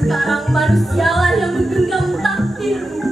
Sekarang manusialah yang menggenggam takdirmu.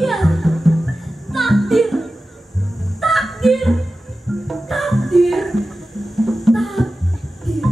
Ya, takdir, takdir, takdir, takdir.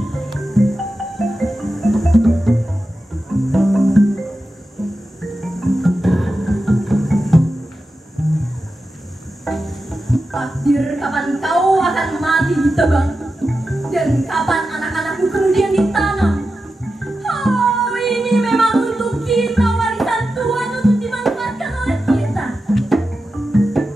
Takdir kapan kau akan mati ditebang dan kapan anak-anakmu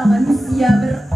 tangan siap ber